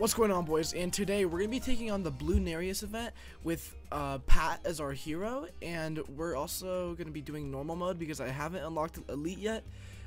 What's going on boys and today we're going to be taking on the Bloonarius event with uh, Pat as our hero and we're also going to be doing normal mode because I haven't unlocked elite yet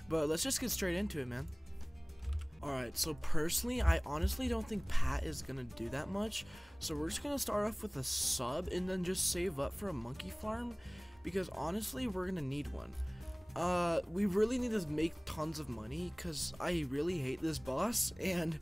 but let's just get straight into it man. Alright so personally I honestly don't think Pat is going to do that much so we're just going to start off with a sub and then just save up for a monkey farm because honestly we're going to need one. Uh, we really need to make tons of money because I really hate this boss and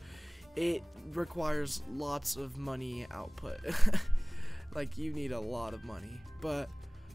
it requires lots of money output. like you need a lot of money, but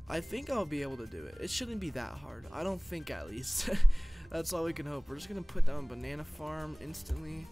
I think I'll be able to do it. It shouldn't be that hard. I don't think at least. That's all we can hope. We're just gonna put down banana farm instantly.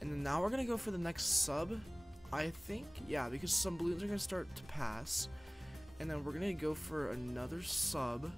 And then now we're gonna go for the next sub. I think, yeah, because some balloons are gonna start to pass. And then we're gonna go for another sub.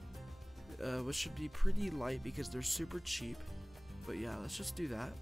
Uh, which should be pretty light because they're super cheap. But yeah, let's just do that.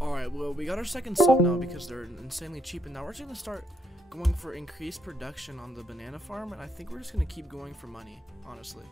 Alright, well, we got our second sub now because they're insanely cheap, and now we're just going to start going for increased production on the banana farm, and I think we're just going to keep going for money, honestly.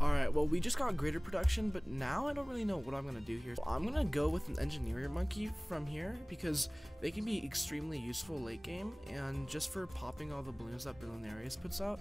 Alright, well, we just got greater production, but now I don't really know what I'm going to do here. So I'm going to go with an engineer monkey from here, because they can be extremely useful late game, and just for popping all the balloons that Bloonarius puts out.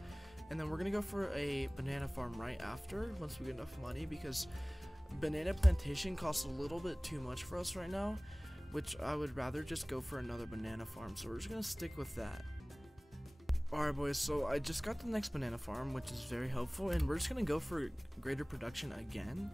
And then we're going to go for a banana farm right after, once we get enough money, because banana plantation costs a little bit too much for us right now, which I would rather just go for another banana farm. So we're just gonna stick with that. Alright boys, so I just got the next banana farm, which is very helpful, and we're just gonna go for greater production again,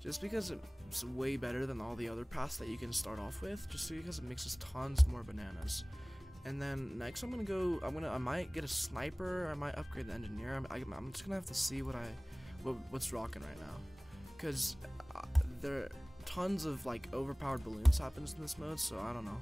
just because it's way better than all the other paths that you can start off with, just because it makes us tons more bananas. And then next I'm gonna go, I'm gonna, I might get a sniper, I might upgrade the engineer, I'm, I, am just gonna have to see what I, what, what's rocking right now because uh, there are tons of like overpowered balloons happens in this mode, so I don't know.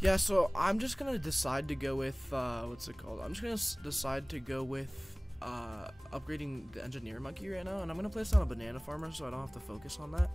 Yeah, so I'm just gonna decide to go with uh, what's it called? I'm just gonna decide to go with uh, upgrading the engineer monkey right now, and I'm gonna place on a banana farmer so I don't have to focus on that.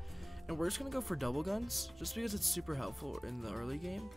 And we're just gonna go for double guns, just because it's super helpful in the early game.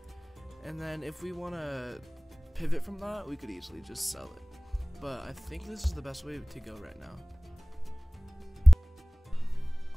And then if we wanna pivot from that, we could easily just sell it. But I think this is the best way to go right now.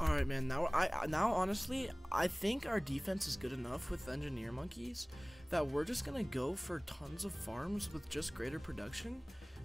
All right, man. Now I now honestly, I think our defense is good enough with engineer monkeys that we're just gonna go for tons of farms with just greater production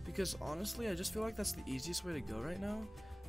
because honestly, I just feel like that's the easiest way to go right now.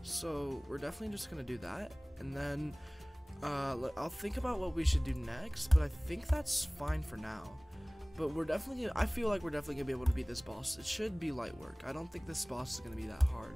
So we're definitely just gonna do that, and then uh, I'll think about what we should do next. But I think that's fine for now. But we're definitely, I feel like we're definitely gonna be able to beat this boss. It should be light work. I don't think this boss is gonna be that hard.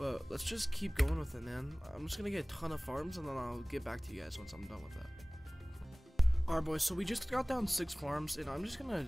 But let's just keep going with it, man. I'm just gonna get a ton of farms, and then I'll get back to you guys once I'm done with that. Alright, boys, so we just got down six farms, and I'm just gonna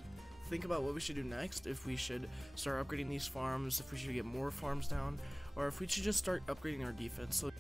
think about what we should do next. If we should start upgrading these farms, if we should get more farms down, or if we should just start upgrading our defense. So,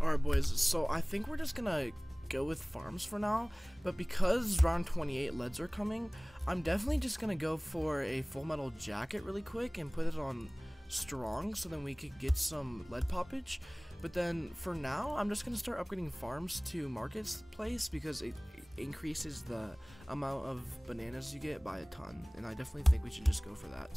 Alright, boys, so I think we're just gonna go with farms for now, but because round 28 leads are coming, I'm definitely just gonna go for a full metal jacket really quick and put it on strong so then we could get some lead poppage. But then for now, I'm just going to start upgrading farms to marketplace because it increases the amount of bananas you get by a ton. And I definitely think we should just go for that.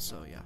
So yeah,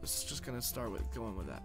let's just going to start with going with that.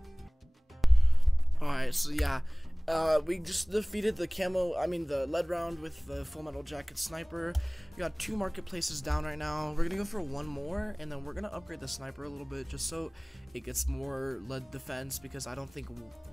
Alright, so yeah, uh, we just defeated the camo, I mean the lead round with the full metal jacket sniper. We got two marketplaces down right now. We're gonna go for one more, and then we're gonna upgrade the sniper a little bit just so it gets more lead defense because I don't think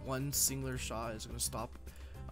one singular shot is gonna stop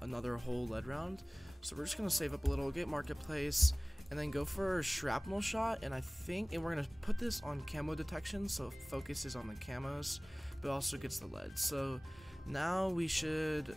another whole lead round. So we're just gonna save up a little, get marketplace, and then go for a shrapnel shot. And I think, and we're gonna put this on camo detection, so it focuses on the camos, but also gets the lead. So now we should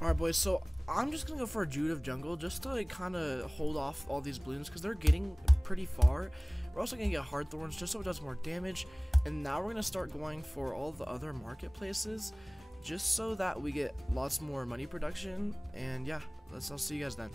Alright boys, so I'm just gonna go for a Jude of Jungle just to like, kind of hold off all these balloons because they're getting pretty far. We're also gonna get Hard Thorns just so it does more damage. And now we're gonna start going for all the other marketplaces just so that we get lots more money production. And yeah, let's I'll see you guys then.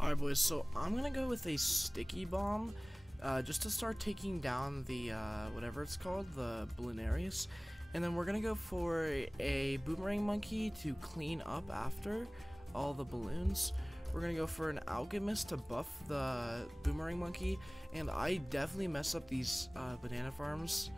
Alright boys, so I'm gonna go with a sticky bomb uh, just to start taking down the uh, whatever it's called, the Bloonarius. And then we're gonna go for a boomerang monkey to clean up after all the balloons. We're gonna go for an alchemist to buff the boomerang monkey. And I definitely mess up these uh, banana farms.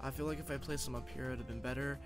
I feel like if I placed them up here, it would have been better.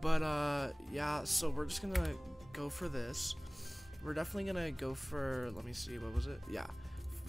But uh, yeah, so we're just gonna go for this. we're definitely gonna go for, let me see, what was it? Yeah,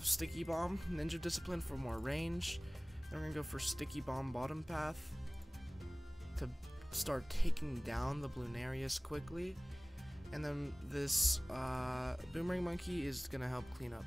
Sticky Bomb, Ninja Discipline for more range. Then we're gonna go for Sticky Bomb Bottom Path to start taking down the Bloonarius quickly. And then this uh, Boomerang Monkey is gonna help clean up.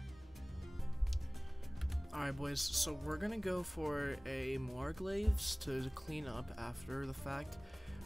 Alright boys, so we're gonna go for a MOAR Glaives to clean up after the fact.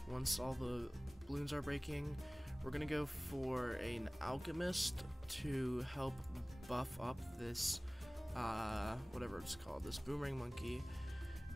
Once all the balloons are breaking, we're gonna go for an Alchemist to help buff up this, uh, whatever it's called, this Boomerang Monkey.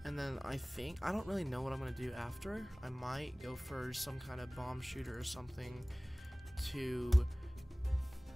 And then I think, I don't really know what I'm gonna do after. I might go for some kind of bomb shooter or something to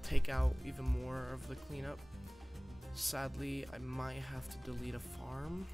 take out even more of the cleanup Sadly, I might have to delete a farm,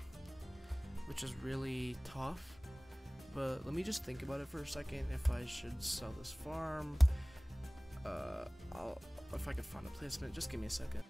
which is really tough. But let me just think about it for a second if I should sell this farm. Uh, I'll, if I could find a placement, just give me a second.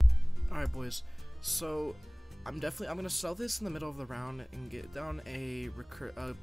Alright boys, so I'm definitely, I'm gonna sell this in the middle of the round and get down a, a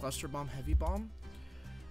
cluster bomb heavy bomb.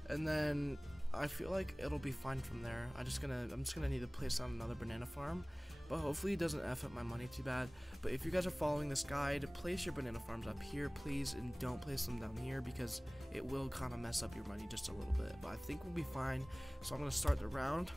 And then I feel like it'll be fine from there. I'm just gonna, I'm just gonna need to place down another banana farm but hopefully it doesn't F up my money too bad. But if you guys are following this guide, place your banana farms up here, please, and don't place them down here because it will kind of mess up your money just a little bit. But I think we'll be fine. So I'm to start the round.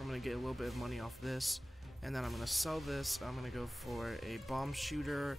I'm to get a little bit of money off this, and then I'm going to sell this. I'm going to go for a bomb shooter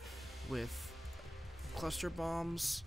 with cluster bombs.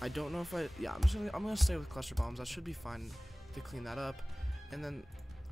I don't know if I, yeah, I'm just gonna, I'm gonna stay with cluster bombs. That should be fine to clean that up. And then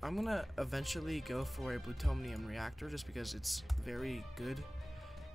I'm gonna eventually go for a plutonium reactor just because it's very good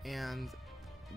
and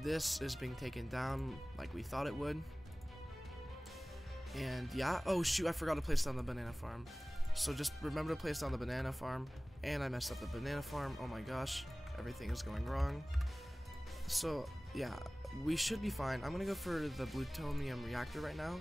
this is being taken down like we thought it would and yeah oh shoot I forgot to place down the banana farm so just remember to place down the banana farm and I messed up the banana farm oh my gosh everything is going wrong so yeah we should be fine I'm gonna go for the plutonium reactor right now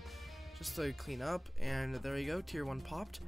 just to clean up and there we go tier 1 popped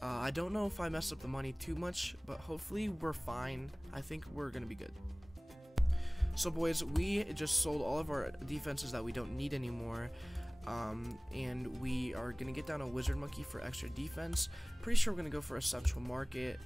uh, I don't know if I messed up the money too much, but hopefully we're fine. I think we're to be good. So boys, we just sold all of our defenses that we don't need anymore. Um, and we are going to get down a Wizard Monkey for extra defense. Pretty sure we're going to go for a Central Market.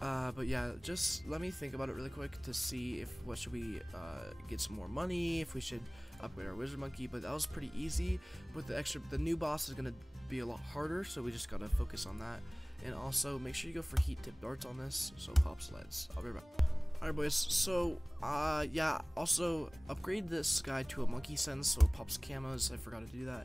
Uh, but yeah, just let me think about it really quick to see if what should we uh, get some more money, if we should upgrade our Wizard Monkey. But that was pretty easy. With the extra, the new boss is going to be a lot harder, so we just got to focus on that. And also, make sure you go for heat tip darts on this, so pop sleds. I'll be right back. Alright boys, so, uh, yeah, also, upgrade this guy to a monkey sense, so it pops camos, I forgot to do that.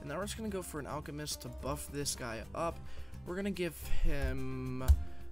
And now we're just gonna go for an alchemist to buff this guy up. We're gonna give him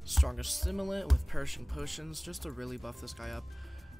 strongest stimulant with perishing potions, just to really buff this guy up.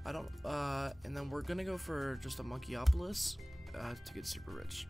I don't, uh, and then we're gonna go for just a Monkeyopolis, uh, to get super rich.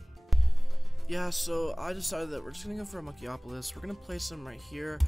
Yeah, so I decided that we're just gonna go for a Monkeyopolis. We're gonna place them right here,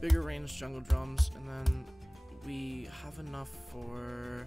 bigger range jungle drums, and then we have enough for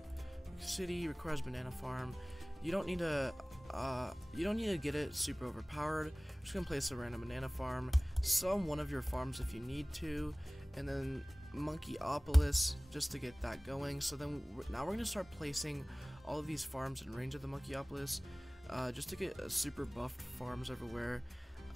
city requires banana farm. You don't need to, uh, you don't need to get it super overpowered. We're just gonna place a random banana farm. Sell one of your farms if you need to, and then Monkeyopolis just to get that going. So then we're, now we're gonna start placing all of these farms in range of the Monkeyopolis uh, just to get uh, super buffed farms everywhere.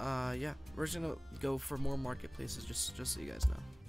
Uh, yeah, we're just gonna go for more marketplaces, just just so you guys know.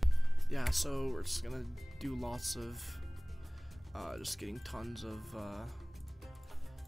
Yeah, so we're just gonna do lots of, uh, just getting tons of uh,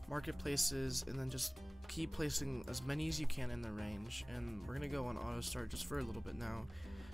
marketplaces, and then just keep placing as many as you can in the range. And we're gonna go on auto start just for a little bit now,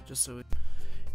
just so.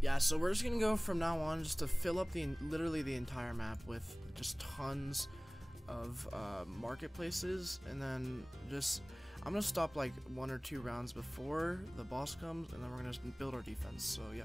Yeah, so we're just gonna go from now on just to fill up the literally the entire map with just tons of uh, marketplaces and then just I'm gonna stop like one or two rounds before the boss comes and then we're gonna build our defense so yeah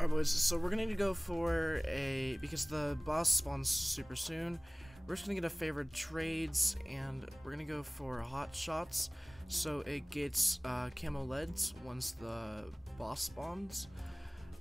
alright boys so we're gonna need to go for a because the boss spawns super soon we're just gonna get a favored trades and we're gonna go for hot shots so it gets uh, camo leads once the boss spawns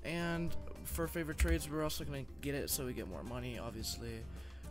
and for favored trades we're also gonna get it so we get more money obviously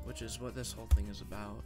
which is what this whole thing is about.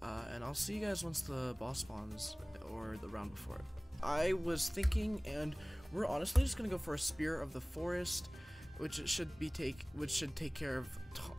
Uh, and I'll see you guys once the boss spawns, or the round before it. I was thinking, and we're honestly just gonna go for a Spirit of the Forest, which should be take, which should take care of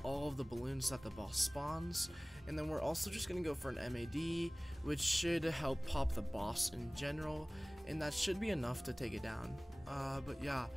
all of the balloons that the boss spawns. And then we're also just gonna go for an MAD, which should help pop the boss in general, and that should be enough to take it down. Uh, but yeah,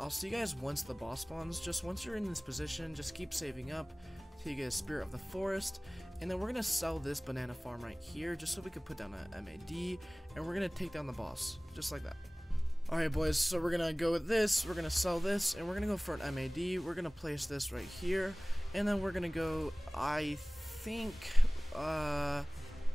I'll see you guys once the boss spawns. Just once you're in this position, just keep saving up till you get a Spirit of the Forest. And then we're going to sell this banana farm right here just so we can put down a MAD. And we're going to take down the boss, just like that. Alright boys, so we're gonna go with this, we're gonna sell this, and we're gonna go for an MAD, we're gonna place this right here, and then we're gonna go, I think, uh,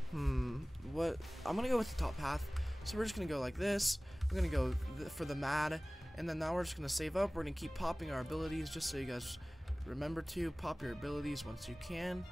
hmm, what, I'm gonna go with the top path, so we're just gonna go like this, we're gonna go th for the MAD, and then now we're just gonna save up, we're gonna keep popping our abilities, just so you guys remember to pop your abilities once you can,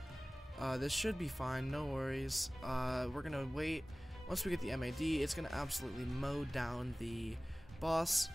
uh, this should be fine, no worries, uh, we're gonna wait, once we get the MAD, it's gonna absolutely mow down the boss.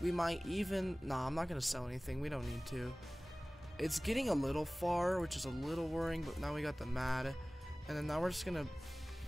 We might even... Nah, I'm not going to sell anything. We don't need to. It's getting a little far, which is a little worrying, but now we got the MAD. And then now we're just going to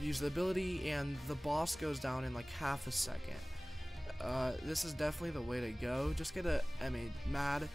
use the ability, and the boss goes down in like half a second. Uh, this is definitely the way to go. Just get a MA MAD,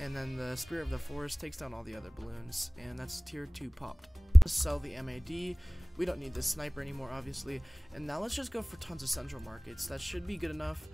and then the Spirit of the Forest takes down all the other balloons, and that's tier 2 popped. Sell the MAD. We don't need this sniper anymore, obviously. And now let's just go for tons of central markets. That should be good enough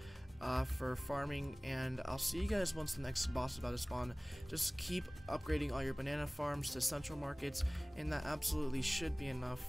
uh, for farming, and I'll see you guys once the next boss is about to spawn. Just keep upgrading all your banana farms to central markets, and that absolutely should be enough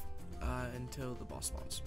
uh, until the boss spawns.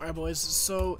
Alright boys, so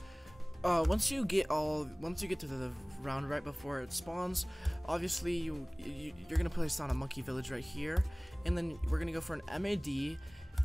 uh, once you get all, once you get to the round right before it spawns, obviously you, you you're gonna place down a monkey village right here, and then we're gonna go for an MAD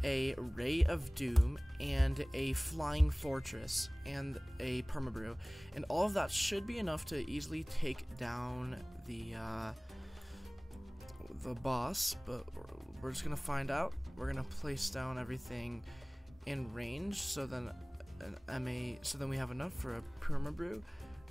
a Ray of Doom, and a Flying Fortress, and a Permabrew. And all of that should be enough to easily take down the, uh, the boss, but we're just gonna find out. We're gonna place down everything in range, so then an MA, so then we have enough for a Permabrew,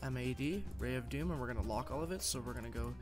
MAD, Ray of Doom, and we're gonna lock all of it, so we're gonna go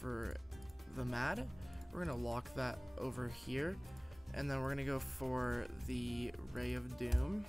for the MAD. We're gonna lock that over here. And then we're gonna go for the Ray of Doom,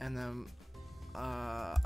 and then uh,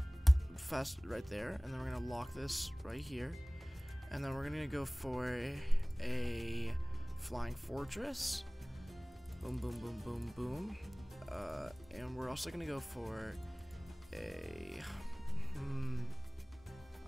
fast right there, and then we're gonna lock this right here, and then we're gonna go for a Flying Fortress, boom, boom, boom, boom, boom, uh, and we're also gonna go for a, hmm,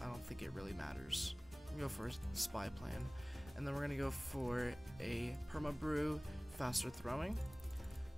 I don't think it really matters. Gonna go for a Spy Plane, and then we're gonna go for a Perma Brew faster throwing.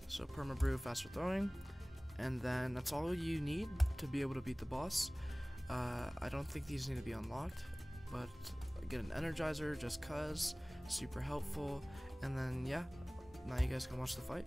So perma-brew, faster throwing. And then that's all you need to be able to beat the boss. Uh, I don't think these need to be unlocked, but get an energizer just cuz, super helpful. And then yeah, now you guys can watch the fight.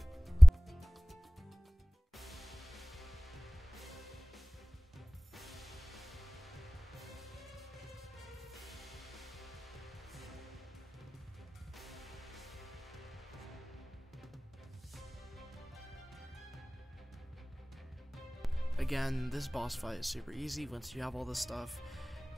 Again, this boss fight is super easy once you have all this stuff.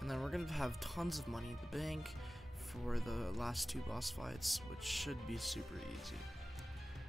And then we're going to have tons of money in the bank for the last two boss fights, which should be super easy.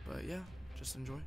But yeah, just enjoy.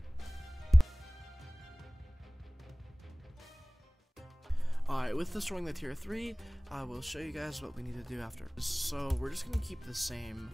Alright, with destroying the tier 3, I will show you guys what we need to do after. So we're just going to keep the same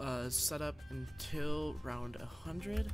uh, setup until round 100.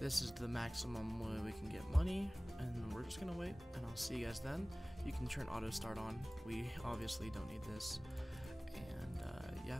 This is the maximum way we can get money and we're just gonna wait and I'll see you guys then. You can turn auto start on. We obviously don't need this. And uh, yeah,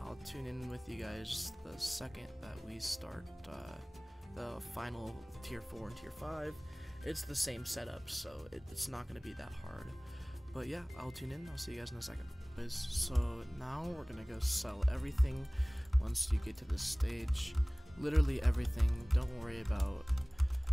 I'll tune in with you guys the second that we start uh, the final tier 4 and tier 5. It's the same setup, so it, it's not gonna be that hard. But yeah, I'll tune in. I'll see you guys in a second. So now we're gonna go sell everything once you get to this stage. Literally everything. Don't worry about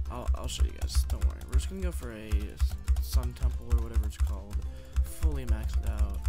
I'll, I'll show you guys. Don't worry. We're just gonna go for a Sun Temple or whatever it's called. Fully maxed out.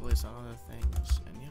Place on other things, and yeah.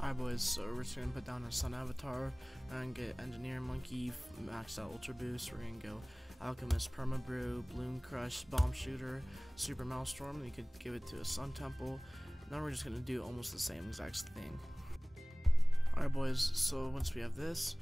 Alright boys, so we're just gonna put down a Sun Avatar, and get Engineer Monkey, max out Ultra Boost, we're gonna go Alchemist Permabrew, Bloon Crush, Bomb Shooter, Super Maelstrom, you could give it to a Sun Temple. Now we're just gonna do almost the same exact thing. Alright boys, so once we have this,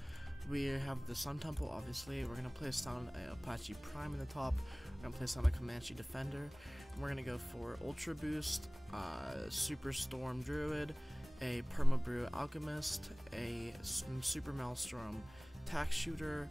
we have the Sun Temple, obviously. We're going to place down a Apache Prime in the top. We're going to place down a Comanche Defender. And we're going to go for Ultra Boost, uh, Super Storm Druid, a Permabrew Alchemist, a Super Maelstrom Tack Shooter,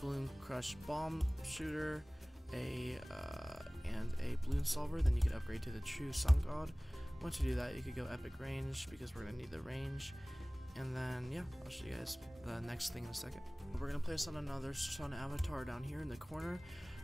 Bloon Crush Bomb Shooter, a uh, and a Bloon Solver, then you could upgrade to the true sun god. Once you do that, you could go epic range because we're gonna need the range. And then yeah, I'll show you guys the next thing in a second. We're gonna place on another sun avatar down here in the corner.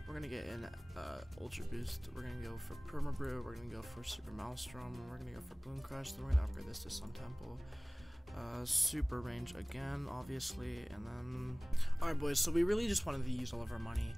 We're gonna get an uh, ultra boost. We're gonna go for perma brew. We're gonna go for super maelstrom. And we're gonna go for bloon crush. Then we're gonna upgrade this to sun temple. Uh, super range again, obviously, and then... Alright boys, so we really just wanted to use all of our money.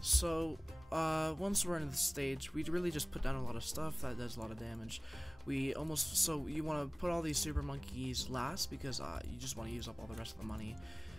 So, uh, once we're in the stage, we really just put down a lot of stuff that does a lot of damage. We almost, so you want to put all these super monkeys last because uh, you just want to use up all the rest of the money.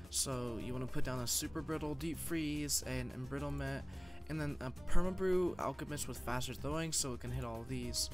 So you want to put down a super brittle deep freeze, and embrittlement, and then a permabrew alchemist with faster throwing so it can hit all these.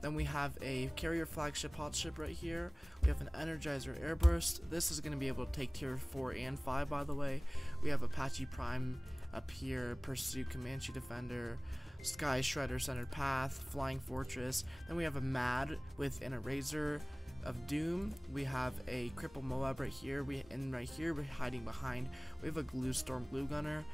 Then we have a carrier flagship hot ship right here. We have an energizer airburst. This is going to be able to take tier 4 and 5 by the way. We have Apache Prime up here, Pursuit Comanche Defender, Sky Shredder Centered Path, Flying Fortress. Then we have a Mad with an Eraser of Doom. We have a Cripple Moab right here. We and right here we're hiding behind. We have a Glue Storm Glue Gunner,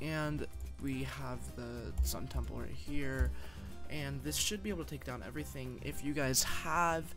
and we have the Sun Temple right here and this should be able to take down everything if you guys have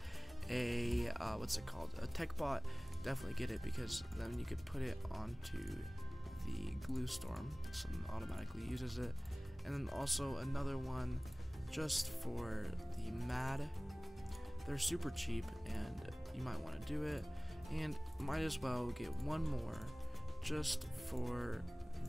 a uh, what's it called a tech bot definitely get it because then you could put it onto the glue storm so it automatically uses it and then also another one just for the mad they're super cheap and you might want to do it and might as well get one more just for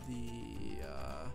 the uh,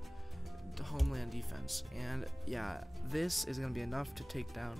homeland defense. And yeah, this is to be enough to take down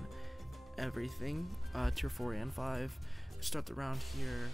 everything, uh, tier 4 and 5. Start the round here.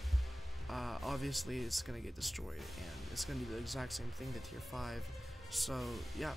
Uh, obviously, it's to get destroyed, and it's to be the exact same thing to tier 5. So, yeah,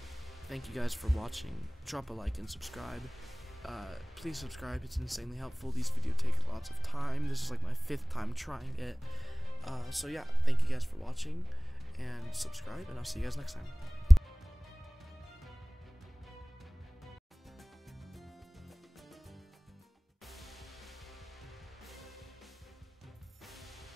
thank you guys for watching. Drop a like and subscribe. Uh, please subscribe, it's insanely helpful. These videos take lots of time. This is like my fifth time trying it. Uh, so, yeah, thank you guys for watching, and subscribe, and I'll see you guys next time.